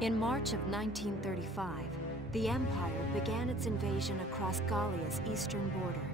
In March of 1935, the Empire began its invasion across Gallia's eastern border.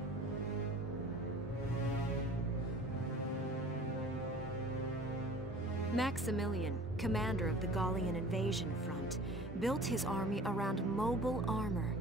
Maximilian, commander of the Gallian invasion front, built his army around mobile armor.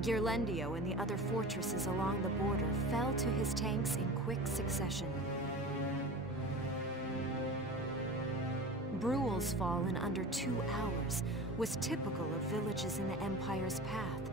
Ghirlandaio and the other fortresses along the border fell to his tanks in quick succession. Bruhl's fall in under two hours was typical of villages in the Empire's path,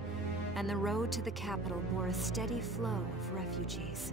and the road to the capital bore a steady flow of refugees.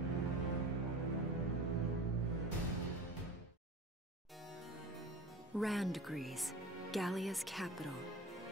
Randgriz, Gallia's capital,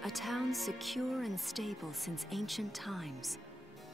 a town secure and stable since ancient times.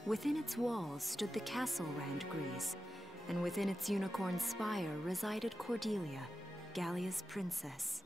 Within its walls stood the castle Randgriz, and within its unicorn spire resided Cordelia, Gallia's princess.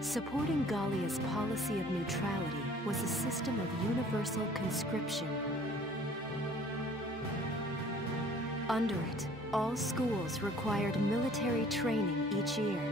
Supporting Gallia's policy of neutrality was a system of universal conscription. Under it, all schools required military training each year.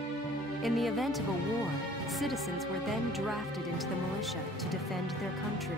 In the event of a war, citizens were then drafted into the militia to defend their country.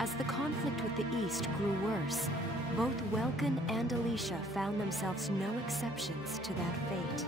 As the conflict with the East grew worse, both Welkin and Alicia found themselves no exceptions to that fate.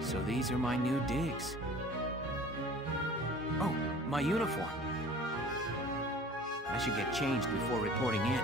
So these are my new digs. Oh, my uniform. I should get changed before reporting in.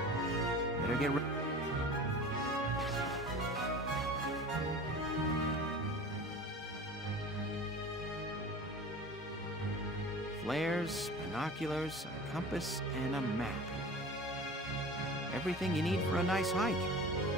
Better get re- binoculars, a compass, and a map. Everything you need for a nice hike.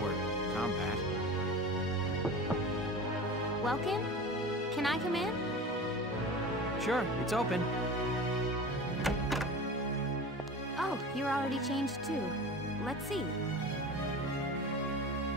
Or combat. Welkin? Can I come in? Sure, it's open. Oh, you're already changed too. Let's see.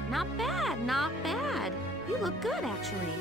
Not bad, not bad. You look good, actually.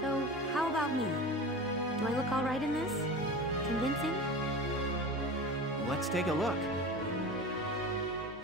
So, how about me? Do I look all right in this? Convincing? Let's take a look.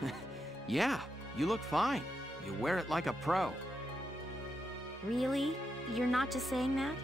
yeah, you look fine. You wear it like a pro. Really? You're not just saying that?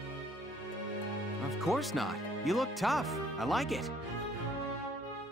Of course not. You look tough. I like it.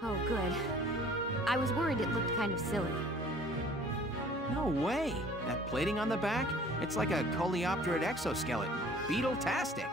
Oh, good. I was worried it looked kind of silly. No way. That plating on the back, it's like a coleopterate exoskeleton. Beetle-tastic.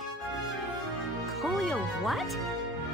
Colio what?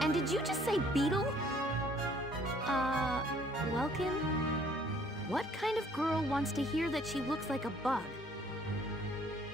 And did you just say beetle? Uh, Welkin? What kind of girl wants to hear that she looks like a bug?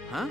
Huh?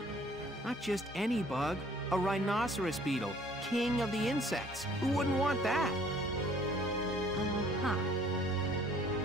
Not just any bug. A rhinoceros beetle. King of the insects. Who wouldn't want that? Uh-huh.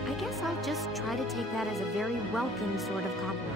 I guess I'll just try to take that as a very Welkin sort of compliment.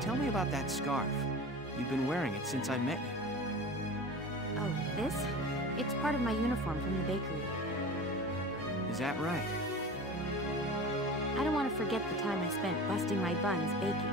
Tell me about that scarf. You've been wearing it since I met you. This? It's part of my uniform from the bakery. Is that right? I don't want to forget the time I spent busting my buns baking.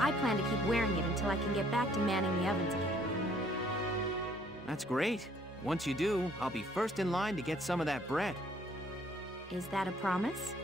I plan to keep wearing it until I can get back to manning the ovens again. That's great. Once you do, I'll be first in line to get some of that bread. Is that a promise?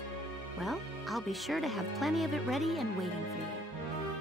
Well, I'll be sure to have plenty of it ready and waiting for you.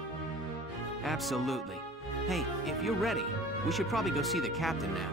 Absolutely. Hey, if you're ready, we should probably go see the captain now.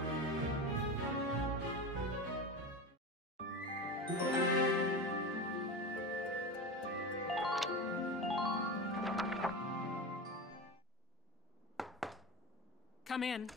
Come in.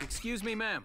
Excuse me, ma'am.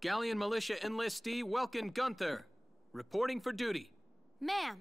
Gallian Militia enlistee Welkin Gunther, reporting for duty. Ma'am,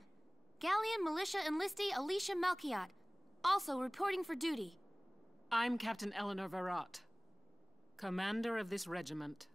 Gallian Militia enlistee Alicia Melchiot, also reporting for duty. I'm Captain Eleanor Varrot, commander of this regiment.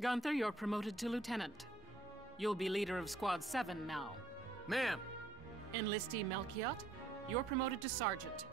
Gunther, you're promoted to lieutenant. You'll be leader of Squad 7 now. Ma'am, Enlistee Melchiot, you're promoted to sergeant.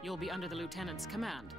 You'll be under the lieutenant's command.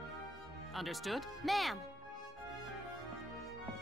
Understood? Ma'am,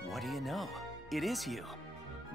What do you know? It is you.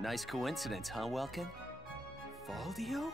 Nice coincidence, huh, Welkin? Faldio?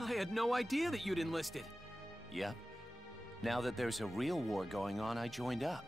I had no idea that you'd enlisted. Yep. Now that there's a real war going on, I joined up.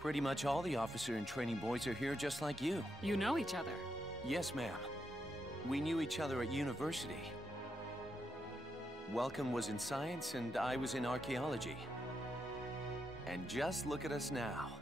Pretty much all the officer and training boys are here just like you. You know each other. Yes, ma'am. We knew each other at university. Welkin was in science and I was in archaeology. And just look at us now.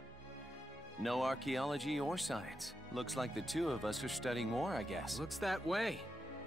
No archaeology or science. Looks like the two of us are studying war, I guess. Looks that way.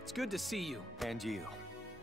It's good to see you. And you.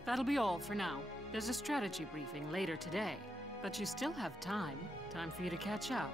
That'll be all for now. There's a strategy briefing later today, but you still have time. Time for you to catch up.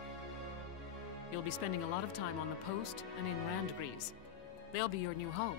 You'll be spending a lot of time on the post and in Randgriz. They'll be your new home,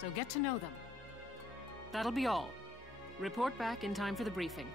so get to know them. That'll be all. Report back in time for the briefing.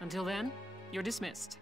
Until then, you're dismissed.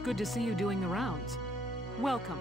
It's good to see you doing the rounds. Welcome.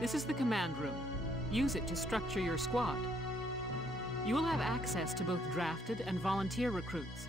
This is the command room. Use it to structure your squad. You will have access to both drafted and volunteer recruits.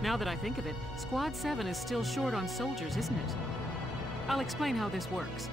Now that I think of it, Squad 7 is still short on soldiers, isn't it? I'll explain how this works.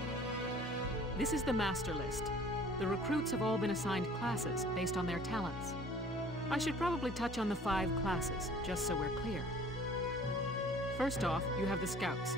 This is the master list. The recruits have all been assigned classes based on their talents. I should probably touch on the five classes, just so we're clear. First off, you have the Scouts.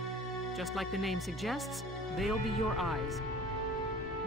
Just like the name suggests, they'll be your eyes.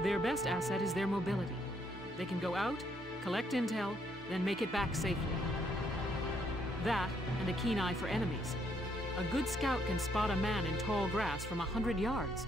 Their best asset is their mobility. They can go out, collect intel, then make it back safely. That, and a keen eye for enemies. A good scout can spot a man in tall grass from a hundred yards.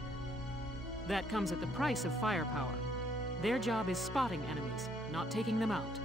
That comes at the price of firepower. Their job is spotting enemies, not taking them out.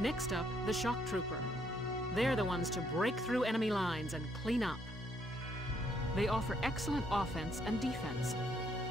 Next up, the shock trooper. They're the ones to break through enemy lines and clean up. They offer excellent offense and defense.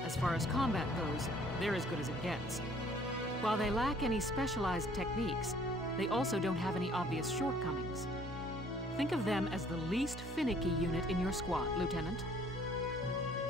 As far as combat goes, they're as good as it gets. While they lack any specialized techniques, they also don't have any obvious shortcomings. Think of them as the least finicky unit in your squad, Lieutenant.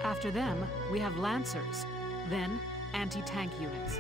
After them, we have Lancers, then anti-tank units.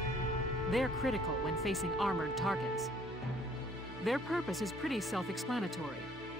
They're critical when facing armored targets. Their purpose is pretty self-explanatory.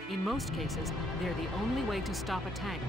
In most cases, they're the only way to stop a tank.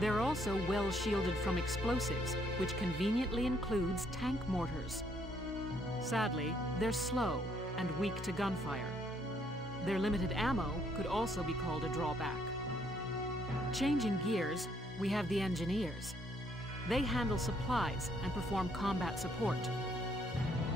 They're also well shielded from explosives, which conveniently includes tank mortars. Sadly, they're slow and weak to gunfire. Their limited ammo could also be called a drawback. Changing gears, we have the engineers. They handle supplies and perform combat support.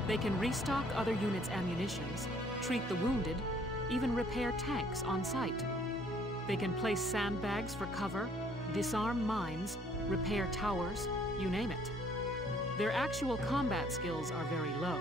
They can restock other units' ammunitions, treat the wounded, even repair tanks on site. They can place sandbags for cover, disarm mines, repair towers, you name it. Their actual combat skills are very low.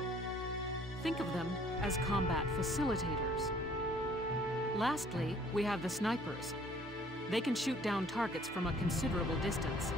Think of them as combat facilitators. Lastly, we have the snipers. They can shoot down targets from a considerable distance.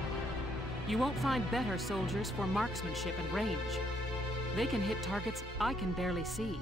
You won't find better soldiers for marksmanship and range. They can hit targets I can barely see.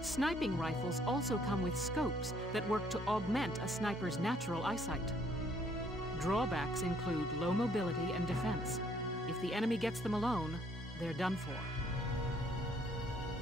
Sniping rifles also come with scopes that work to augment a sniper's natural eyesight. Drawbacks include low mobility and defense. If the enemy gets them alone, they're done for.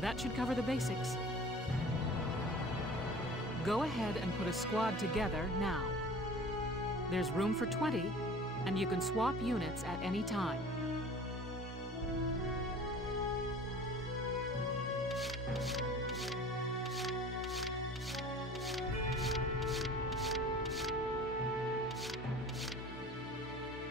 That should cover the basics. Go ahead and put a squad together now. There's room for 20, and you can swap units at any time.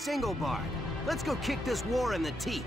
Vice Let's go kick this war in the teeth.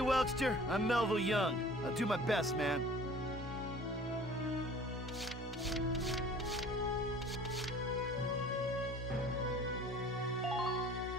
Hey, Welkster. I'm Melville Young. I'll do my best, man.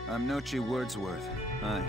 I'm Nochi Wordsworth. Hi.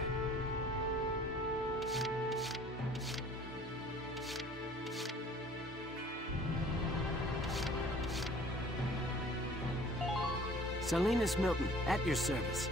Salinas Milton, at your service.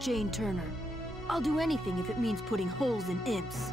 Jane Turner. I'll do anything if it means putting holes in imps.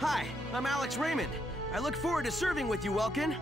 Hi, I'm Alex Raymond. I look forward to serving with you, Welkin.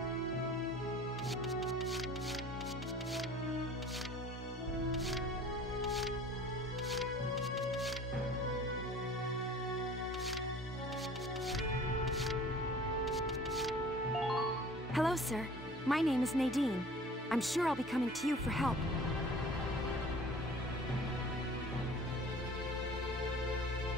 Coming to you for help.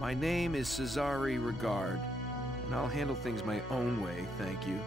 My name is Cesare Regard, and I'll handle things my own way, thank you.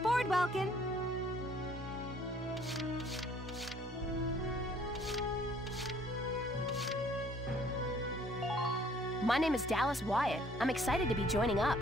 On board, Welkin. My name is Dallas Wyatt. I'm excited to be joining up.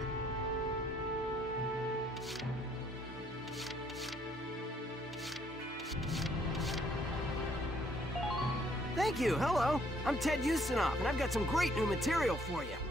Thank you, hello. I'm Ted Ustinov, and I've got some great new material for you.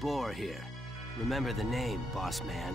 Boar here. Remember the name, boss man.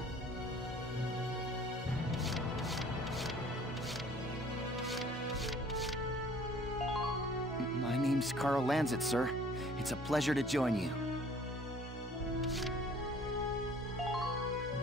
My name's Carl Lanzit, sir. It's a pleasure to join you.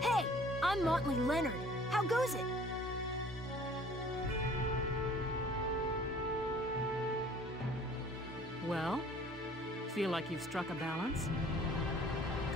Hey, I'm Motley Leonard. How goes it? Well, feel like you've struck a balance?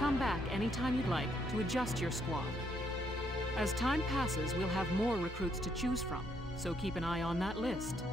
Come back anytime you'd like to adjust your squad. As time passes, we'll have more recruits to choose from, so keep an eye on that list.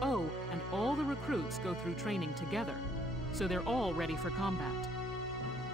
Oh, and all the recruits go through training together, so they're all ready for combat.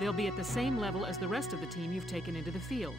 They'll be at the same level as the rest of the team you've taken into the field.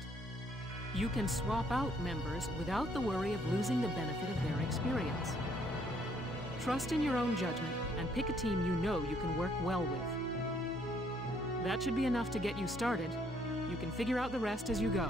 You can swap out members without the worry of losing the benefit of their experience. Trust in your own judgment and pick a team you know you can work well with. That should be enough to get you started. You can figure out the rest as you go.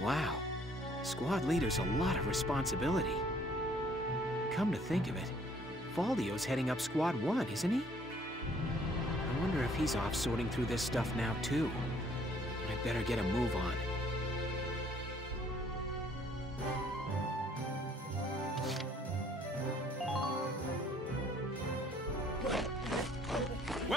Wow. Squad leader's a lot of responsibility. Come to think of it, Faldio's heading up Squad 1, isn't he? I wonder if he's off sorting through this stuff now, too. I'd better get a move on.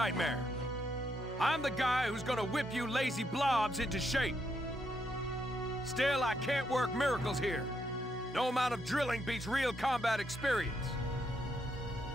Nightmare. I'm the guy who's gonna whip you lazy blobs into shape. Still, I can't work miracles here. No amount of drilling beats real combat experience.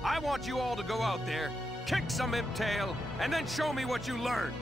I want you all to go out there, kick some imp tail, and then show me what you learned.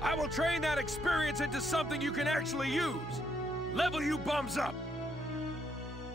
I will train that experience into something you can actually use. Level you bums up.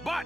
But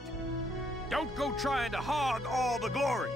don't go trying to hog all the glory.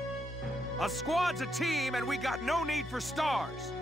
A squad's a team, and we got no need for stars.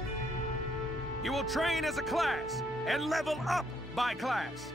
You will train as a class and level up by class.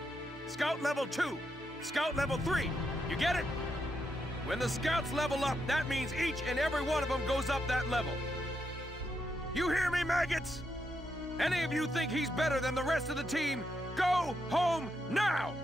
Scout level 2, Scout level 3. You get it? When the scouts level up, that means each and every one of them goes up that level. You hear me, maggots? Any of you think he's better than the rest of the team, go home now!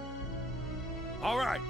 All right.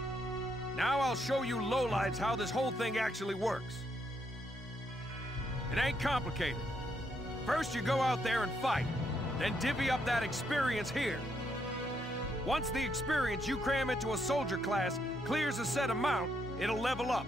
Now I'll show you lowlights how this whole thing actually works. It ain't complicated. First you go out there and fight, then divvy up that experience here. Once the experience you cram into a soldier class clears a set amount, it'll level up.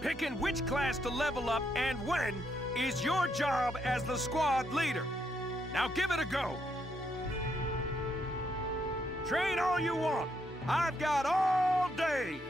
Picking which class to level up and when is your job as the squad leader. Now give it a go. Train all you want. I've got all day.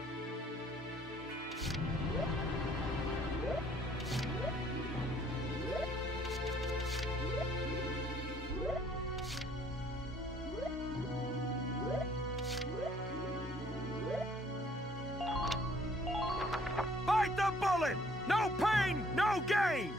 Gain!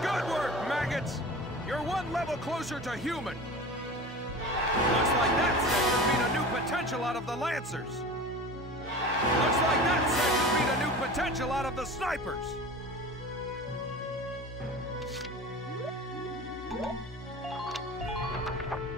Good work, maggots! You're one level closer to human. Looks like that section beat a new potential out of the Lancers. Looks like that section beat a new potential out of the Snipers.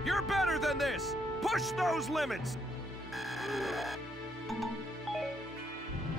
You're better than this! Push those limits!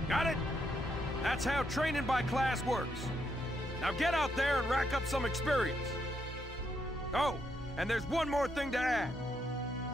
Got it? That's how training by class works. Now get out there and rack up some experience. Oh, and there's one more thing to add.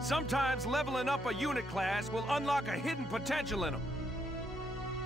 Sometimes leveling up a unit class will unlock a hidden potential in them.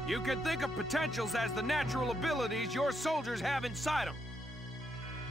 You can think of potentials as the natural abilities your soldiers have inside them.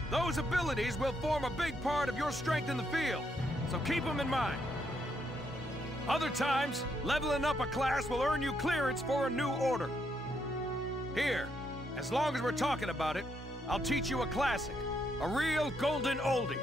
Those abilities will form a big part of your strength in the field, so keep them in mind. Other times, leveling up a class will earn you clearance for a new order. Here, as long as we're talking about it, I'll teach you a classic. A real golden oldie.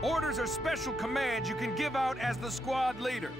Orders are special commands you can give out as the squad leader.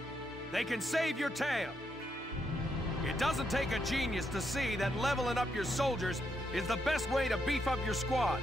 They can save your tail. It doesn't take a genius to see that leveling up your soldiers is the best way to beef up your squad.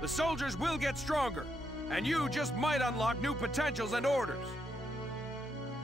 The soldiers will get stronger, and you just might unlock new potentials and orders.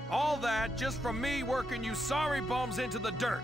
All that just from me working you sorry bums into the dirt.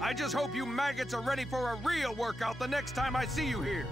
I just hope you maggots are ready for a real workout the next time I see you here.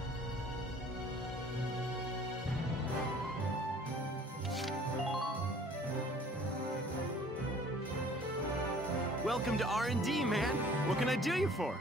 Welcome to R&D, man. What can I do you for?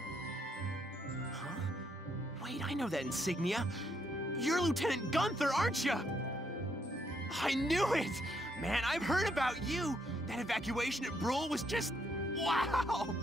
Wait, I know that insignia. You're Lieutenant Gunther, aren't you? I knew it! Man, I've heard about you! That evacuation at Bruhl was just... wow!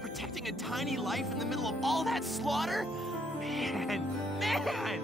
Protecting a tiny life in the middle of all that slaughter? Man, man!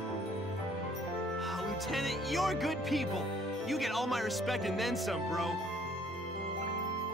Oh, Lieutenant, you're good people. You get all my respect and then some, bro.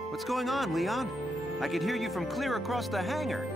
What's going on, Leon? I could hear you from clear across the hangar.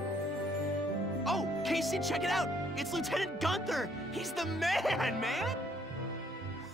Check it out! It's Lieutenant Gunther! He's the man, man!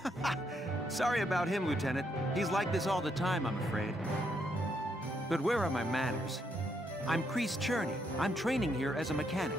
Sorry about him, Lieutenant. He's like this all the time, I'm afraid. But where are my manners? I'm Kreese Cherney. I'm training here as a mechanic.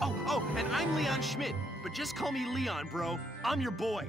Oh, oh, and I'm Leon Schmidt, but just call me Leon, bro. I'm your boy.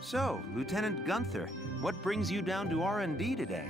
So, Lieutenant Gunther, what brings you down to R&D today?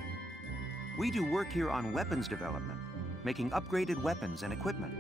We do work here on weapons development, making upgraded weapons and equipment.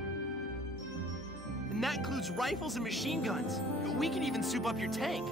And that includes rifles and machine guns. We can even soup up your tank.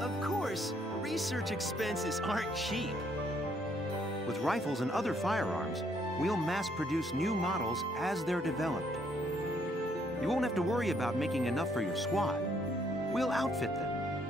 Of course, research expenses aren't cheap. With rifles and other firearms, we'll mass-produce new models as they're developed. You won't have to worry about making enough for your squad. We'll outfit them.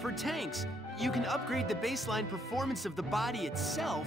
For tanks, you can upgrade the baseline performance of the body itself,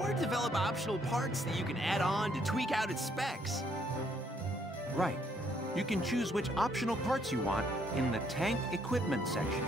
or develop optional parts that you can add on to tweak out its specs. Right. You can choose which optional parts you want in the tank equipment section.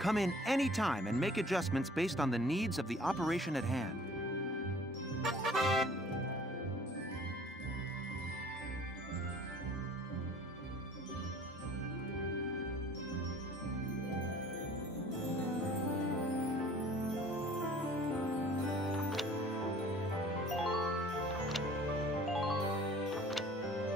Come in anytime and make adjustments based on the needs of the operation at hand.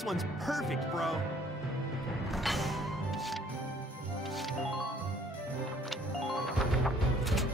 This one's perfect, bro.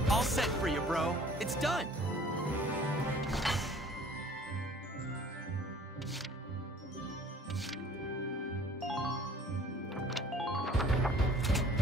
All set for you, bro. It's done.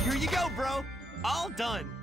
Here you go, bro. All done.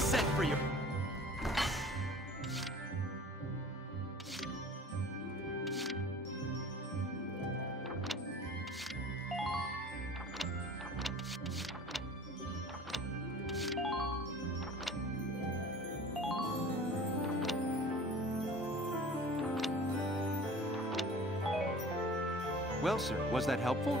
Well, sir, was that helpful?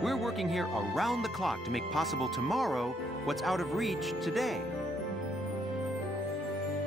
We're working here around the clock to make possible tomorrow what's out of reach today.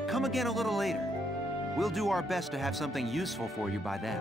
Come again a little later. We'll do our best to have something useful for you by then.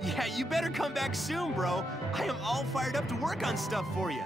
Yeah, you better come back soon, bro. I am all fired up to work on stuff for you.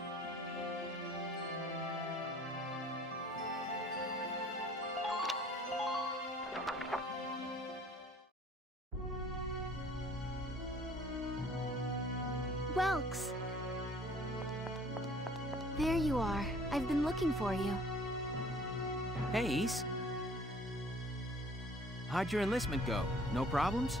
How'd your enlistment go? No problems?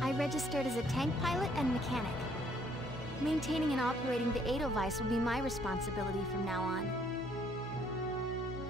I registered as a tank pilot and mechanic. Maintaining and operating the Edelweiss will be my responsibility from now on.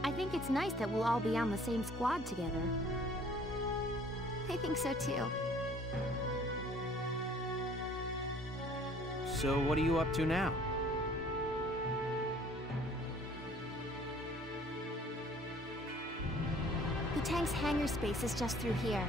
I think it's nice that we'll all be on the same squad together. I think so too. So what are you up to now? Hangar space is just through here.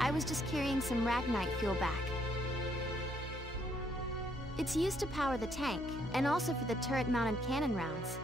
I was just carrying some Ragnite fuel back. It's used to power the tank, and also for the turret-mounted cannon rounds.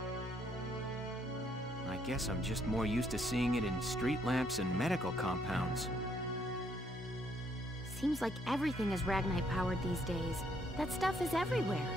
I guess I'm just more used to seeing it in street lamps and medical compounds. Seems like everything is Ragnite powered these days. That stuff is everywhere.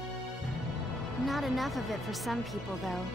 Not enough of it for some people, though.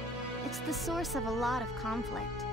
It's the source of a lot of conflict.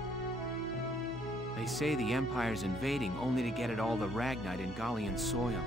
They say the Empire's invading only to get at all the Ragnite in Gallian soil.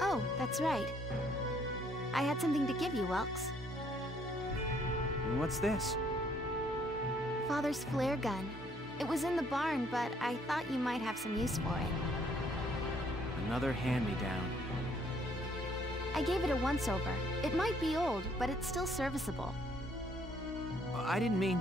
Oh, that's right. I had something to give you, Welks. What's this? Father's flare gun. It was in the barn, but I thought you might have some use for it. Another hand-me-down. I gave it a once-over. It might be old, but it's still serviceable. I didn't mean...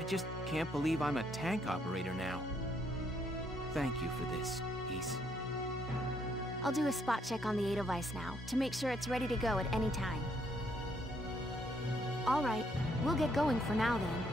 I just can't believe I'm a tank operator now. Thank you for this, Ace. I'll do a spot check on the Edelweiss now, to make sure it's ready to go at any time. All right, we'll get going for now then.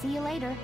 See you later.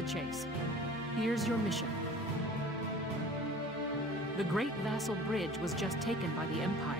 The chase. Here's your mission. The Great Vasel Bridge was just taken by the Empire.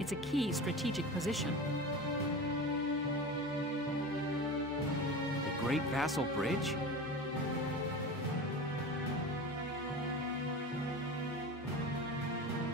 It's a key strategic position. The Great Vasel Bridge?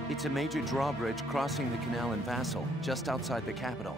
It's a major drawbridge crossing the canal in Vasel, just outside the capital.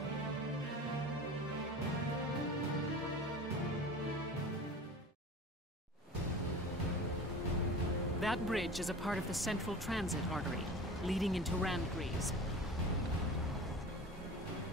Bridge is a part of the central transit artery, leading into Randgriz.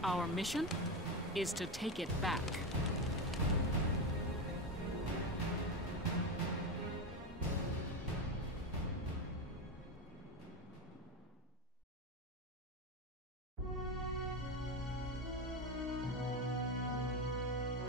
Our mission is to take it back.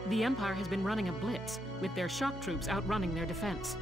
The Empire has been running a blitz, with their shock troops outrunning their defense.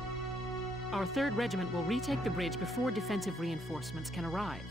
Our 3rd Regiment will retake the bridge before defensive reinforcements can arrive.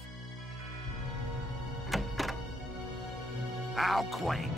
How quaint.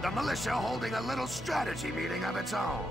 The militia holding a little strategy meeting of its own.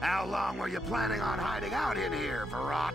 How long were you planning on hiding out in here, Varrot?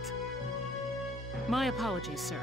My apologies, sir.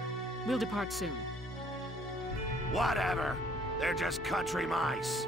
We'll depart soon. Whatever. They're just country mice.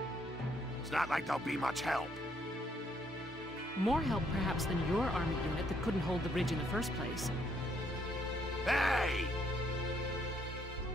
It's not like they'll be much help. More help, perhaps, than your army unit that couldn't hold the bridge in the first place. Hey!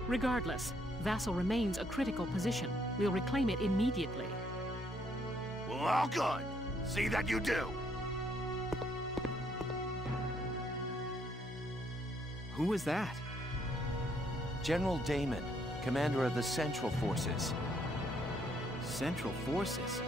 Regardless, Vasel remains a critical position. We'll reclaim it immediately. Well, all good. See that you do. Who was that? General Damon, commander of the Central Forces. Central Forces?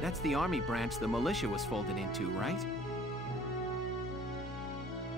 That's the army branch the militia was folded into, right?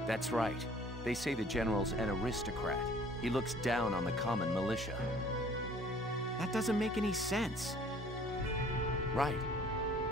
That's right. They say the general's an aristocrat. He looks down on the common militia. That doesn't make any sense. Right.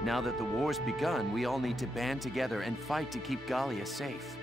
Now that the war's begun, we all need to band together and fight to keep Gallia safe.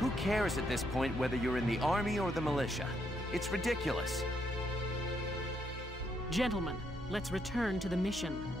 Who cares at this point whether you're in the army or the militia? It's ridiculous. Gentlemen, let's return to the mission.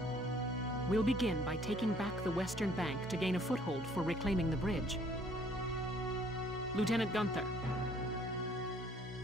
We'll begin by taking back the western bank to gain a foothold for reclaiming the bridge. Lieutenant Gunther,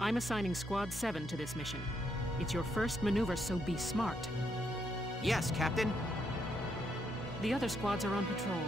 I'm assigning Squad 7 to this mission. It's your first maneuver, so be smart. Yes, Captain. The other squads are on patrol.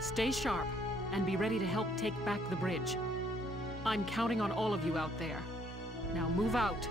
Stay sharp, and be ready to help take back the bridge. I'm counting on all of you out there. Now move out.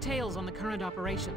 Details on the current operation.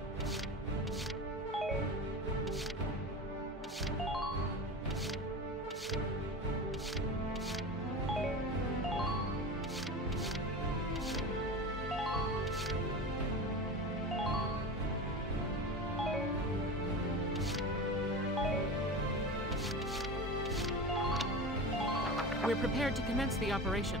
We're prepared to commence the operation.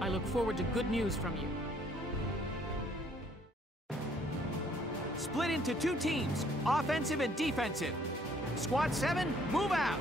I look forward to good news from you. Split into two teams, offensive and defensive. Squad 7, move out!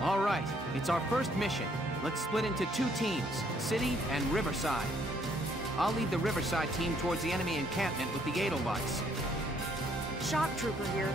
All right, it's our first mission. Let's split into two teams, City and Riverside. I'll lead the Riverside team towards the enemy encampment with the Edelweiss. Shock Trooper here.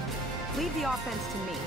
Leave the offense to me.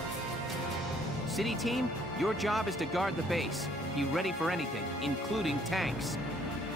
City team, your job is to guard the base. Be ready for anything, including tanks.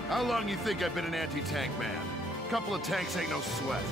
How long you think I've been an anti-tank man? Couple of tanks ain't no sweat.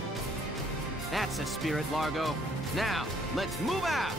That's a spirit, Largo. Now, let's move out!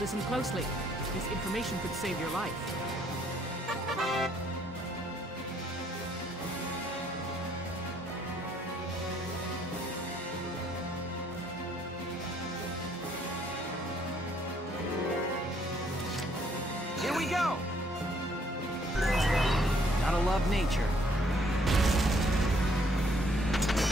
Listen closely. This information could save your life.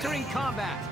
Entering combat.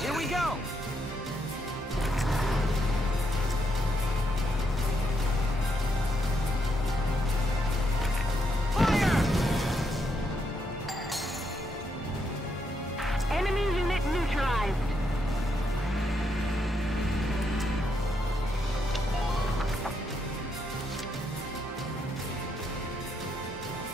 Here we go!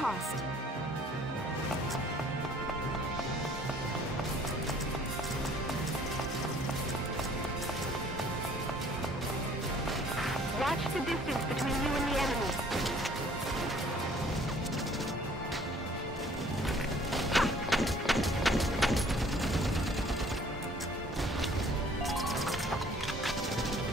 Cost.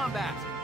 Combat!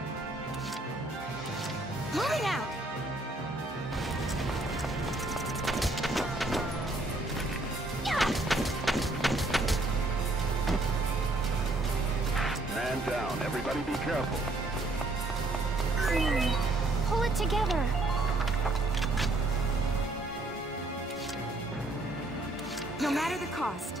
Hit!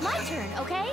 My turn, okay?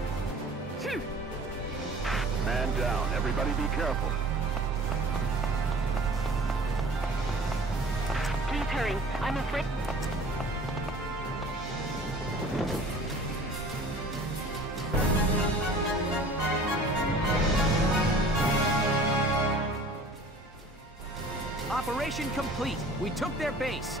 Operation complete. We took their base.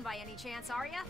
Squad 7 by any chance, are you?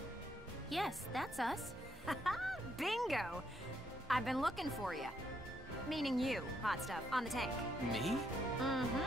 Yes, that's us. Bingo! I've been looking for you. Meaning you, hot stuff, on the tank. Me? Mm-hmm.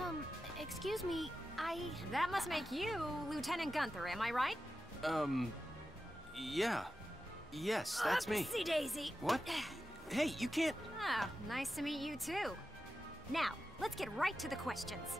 Um, excuse me, I... That must make you Lieutenant Gunther, am I right? Um, yeah. Yes, that's me. Oopsie daisy. What? Hey, you can't... Ah, nice to meet you too. Now, let's get right to the questions.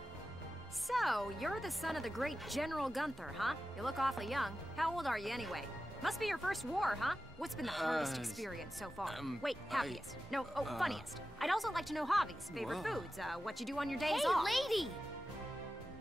So, you're the son of the great General Gunther, huh? You look awfully young. How old are you anyway? Must be your first war, huh? What's been the hardest Uh, experience so far? um, Wait, I- happiest. No, oh, uh, funniest. I'd also like to know hobbies, favorite Whoa. foods, uh, what you do on your days Hey, off. lady!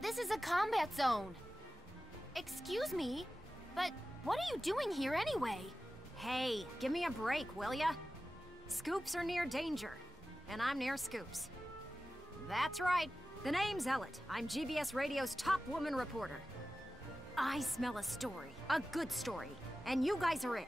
This is a combat zone. Excuse me, but what are you doing here anyway? Hey, give me a break, will ya? Scoops are near danger, and I'm near Scoops. That's right. The name's Ellet. I'm GBS Radio's top woman reporter. I smell a story, a good story, and you guys are it.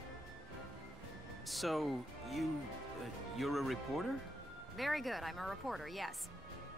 So, you... Uh, you're a reporter? Very good, I'm a reporter, yes.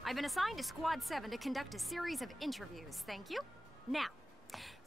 I've been assigned to Squad 7 to conduct a series of interviews, thank you. Now,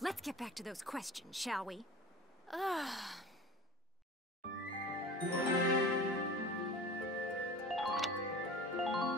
let's get back to those questions, shall we? Ugh.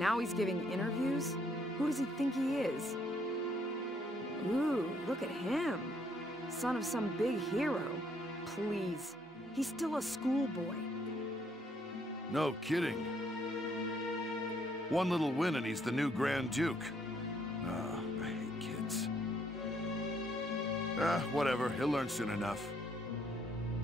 Now he's giving interviews? Who does he think he is? Ooh, look at him. Son of some big hero. Please. He's still a schoolboy. No kidding. One little win and he's the new Grand Duke. Ah, I hate kids. Ah, whatever. He'll learn soon enough.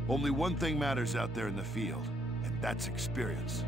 Only one thing matters out there in the field, and that's experience.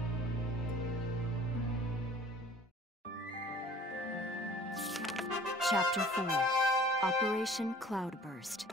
Chapter 4 Operation Cloudburst.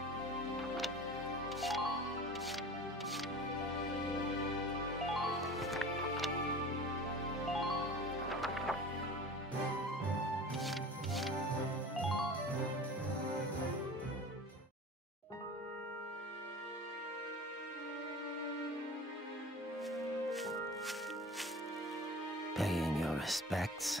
Respects?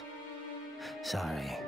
Sorry.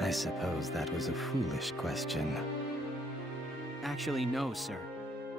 I suppose that was a foolish question. Actually, no, sir.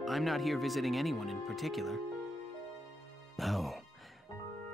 I'm not here visiting anyone in particular. Oh.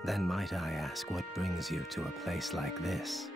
Then might I ask what brings you to a place like this?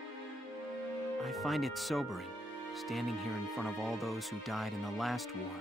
I find it sobering, standing here in front of all those who died in the last war.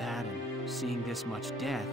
That and seeing this much death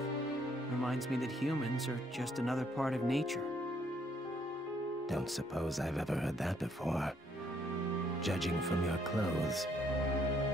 reminds me that humans are just another part of nature. Don't suppose I've ever heard that before. Judging from your clothes,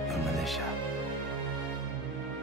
you're militia.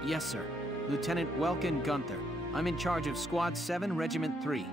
Yes, sir. Lieutenant Welkin Gunther. I'm in charge of Squad 7, Regiment 3.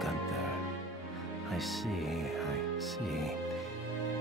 Gunther. I see, I see.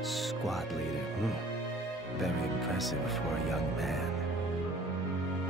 Squad leader. Hmm. Very impressive for a young man.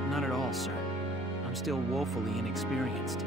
Not at all, sir. I'm still woefully inexperienced.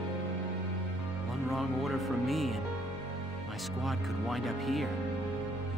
One wrong order from me and squad could wind up here.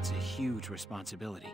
It's a huge responsibility.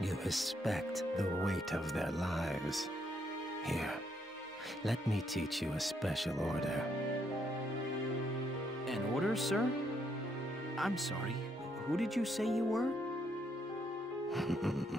You respect the weight of their lives. Here, let me teach you a special order. An order, sir? I'm sorry. Who did you say you were?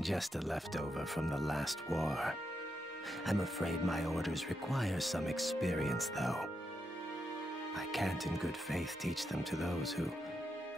Just a leftover from the last war. I'm afraid my orders require some experience, though. I can't in good faith teach them to those who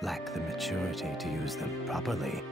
lack the maturity to use them properly.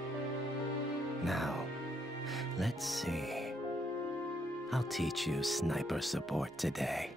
Now, let's see. I'll teach you sniper support today.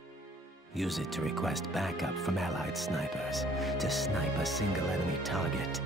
Use it to request backup from allied snipers to snipe a single enemy target.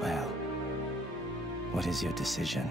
Well, what is your decision?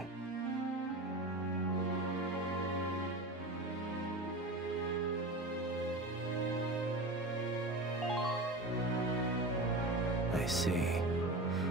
See.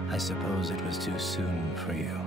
I suppose it was too soon for you.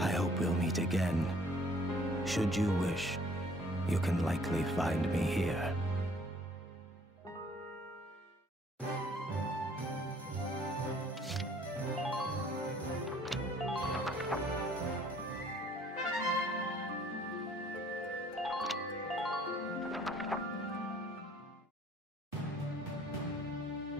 I hope we'll meet again. Should you wish, you can likely find me here.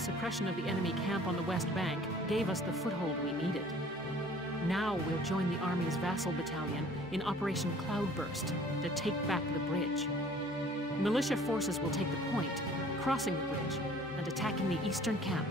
Suppression of the enemy camp on the West Bank gave us the foothold we needed. Now we'll join the Army's Vasel battalion in Operation Cloudburst to take back the bridge. Militia forces will take the point, crossing the bridge and attacking the eastern camp.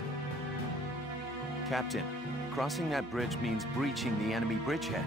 Captain, crossing that bridge means breaching the enemy bridgehead.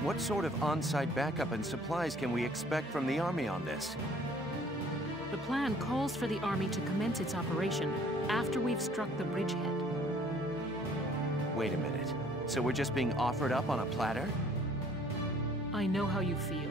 What sort of on-site backup and supplies can we expect from the Army on this? The plan calls for the Army to commence its operation after we've struck the bridgehead. Wait a minute. So we're just being offered up on a platter? I know how you feel.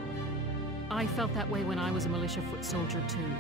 I felt that way when I was a militia foot soldier too.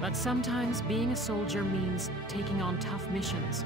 But sometimes being a soldier means taking on tough missions,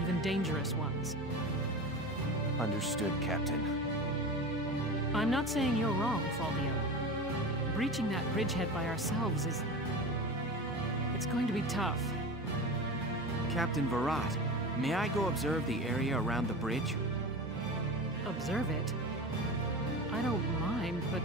even dangerous ones. Understood, Captain. I'm not saying you're wrong, Faldio. Breaching that bridgehead by ourselves is... It's going to be tough. Captain Varrot, may I go observe the area around the bridge? Observe it? I don't mind, but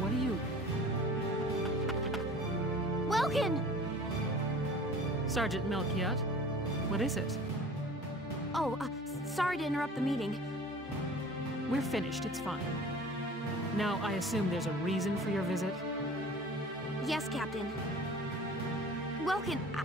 what do you... Welkin! Sergeant Melchiott, what is it? Oh, uh, sorry to interrupt the meeting. We're finished, it's fine. Now, I assume there's a reason for your visit? Yes, Captain. Welkin, I,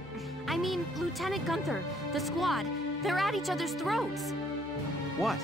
I mean, Lieutenant Gunther, the squad, they're at each other's throats. What?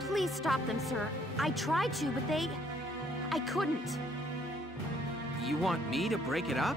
Please stop them, sir. I tried to, but they... I couldn't. You want me to break it up?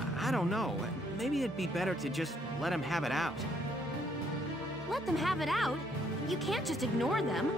I, I don't know. Maybe it'd be better to just let them have it out. Let them have it out? You can't just ignore them.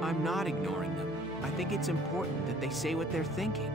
I'm not ignoring them. I think it's important that they say what they're thinking.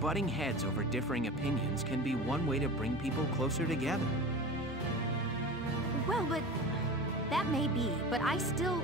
Butting heads over differing opinions can be one way to bring people closer together. Well, but... That may be, but I still...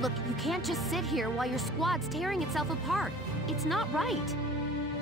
Look, you can't just sit here while your squad's tearing itself apart. It's not right.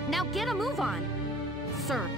Now get a move on, sir.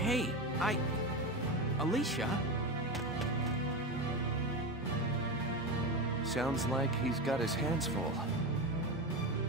Hey, I... Alicia? Sounds like he's got his hands full.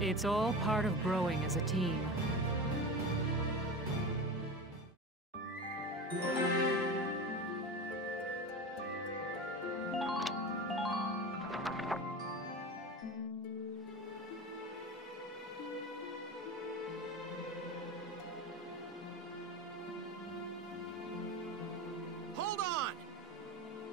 It's all part of growing as a team.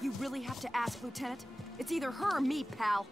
You really have to ask, Lieutenant? It's either her or me, pal.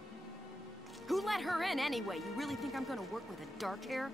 Who let her in anyway? You really think I'm gonna work with a dark hair?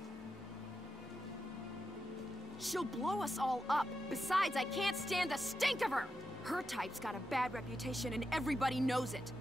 She'll blow us all up. Besides, I can't stand the stink of her! Her type's got a bad reputation and everybody knows it.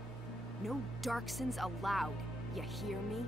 No Darcsens allowed. You hear me?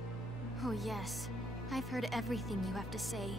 Oh, yes. I've heard everything you have to say.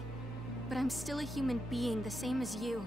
But I'm still a human being, the same as you.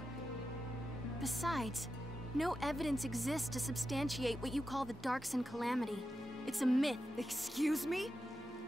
Besides, no evidence exists to substantiate what you call the Darcsen calamity. It's a myth. Excuse me?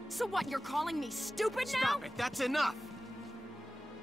So what, you're calling me stupid now? Stop it, that's enough!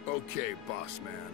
Okay, boss man.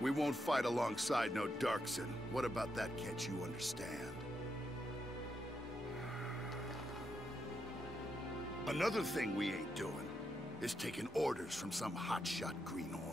We won't fight alongside no Darcsen. What about that can't you understand? Another thing we ain't doing is taking orders from some hotshot greenhorn.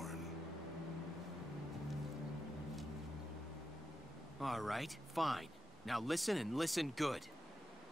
All right, fine. Now listen and listen good.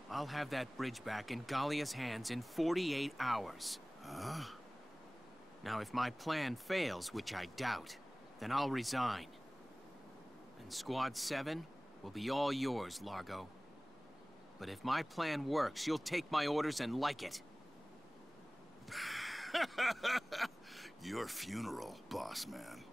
I'll have that bridge back in Gallia's hands in 48 hours. Huh? Now, if my plan fails, which I doubt, then I'll resign. And Squad 7 will be all yours, Largo. But if my plan works, you'll take my orders and like it. Your funeral, boss man.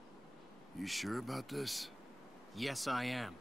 You sure about this? Yes, I am.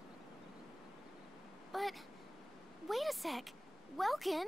But... Wait a sec. Welkin?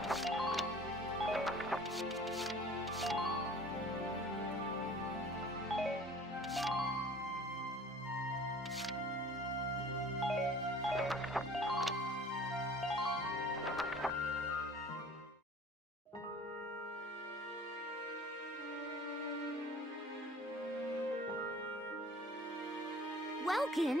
Welkin?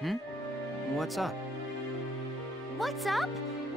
Hmm? What's up? What's up?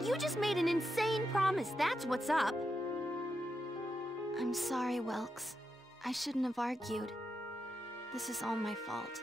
You just made an insane promise, that's what's up. I'm sorry, Welks. I shouldn't have argued. This is all my fault.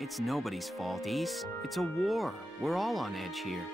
It's nobody's fault, East. It's a war. We're all on edge here.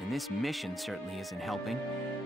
And this mission certainly isn't helping.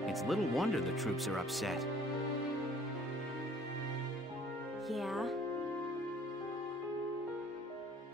It's little wonder the troops are upset.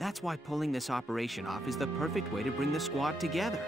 That's why pulling this operation off is the perfect way to bring the squad together.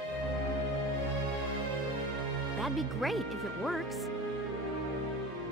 That'd be great if it works.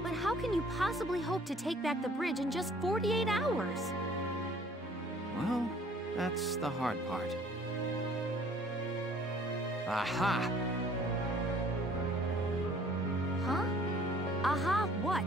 But how can you possibly hope to take back the bridge in just 48 hours? Well, that's the hard part. Aha! Huh? Aha, what?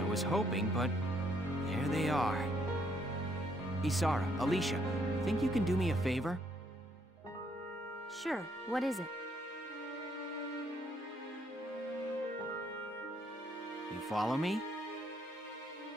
I was hoping, but there they are. Isara, Alicia, think you can do me a favor? Sure, what is it? You follow me?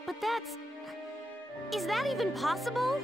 But that's... Is that even possible?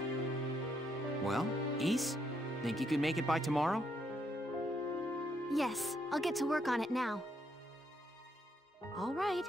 Well, Is, think you can make it by tomorrow? Yes, I'll get to work on it now. All right.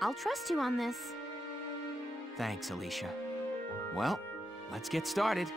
I'll trust you on this. Thanks, Alicia. Well, let's get started.